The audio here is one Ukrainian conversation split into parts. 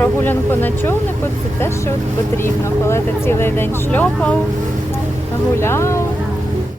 прогулянку на човнику це те, що потрібно, коли ти цілий день шльопав, гуляв,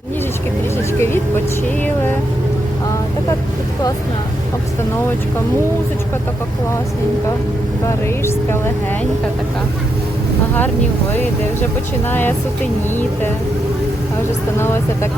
ніжечки трішечки відпочили. Така тут класна обстановочка, музичка така класненька, парижська, легенька така, гарні види, вже починає сутеніти, вже становиться так,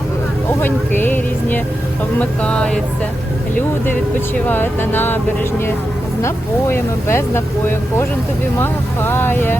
огоньки різні вмикаються, люди відпочивають на набережні з напоями, без напоїв, кожен тобі махає,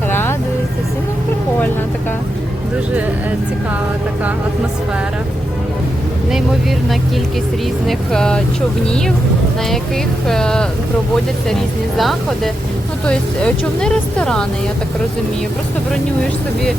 радується, всі ну прикольна така, дуже е, цікава така атмосфера. Неймовірна кількість різних е, човнів, на яких е, проводяться різні заходи. Ну, тобто човни ресторани, я так розумію. Просто бронюєш собі е,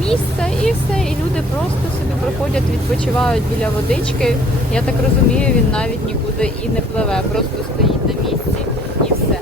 місце і все, і люди просто собі проходять, відпочивають біля водички. Я так розумію, він навіть нікуди і не пливе, просто стоїть на місці і все.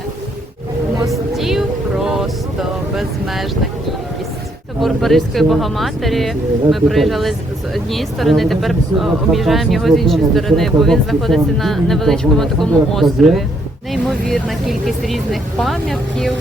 Мостів просто безмежна кількість. Собор Паризької Богоматері. Ми проїжджали з- однієї сторони, тепер е, об'їжджаємо його з іншої сторони, бо він знаходиться на невеличкому такому острові. Неймовірна кількість різних пам'ятків.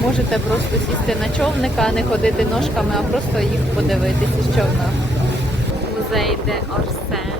Можете просто сісти на човника, не ходити ножками, а просто їх подивитися з човна. Музей де Орсен.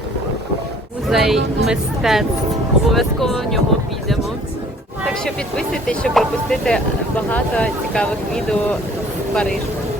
Музей мистецтв. Обов'язково в нього підемо. Так що підписуйтесь, щоб пропустити багато цікавих відео з Парижу.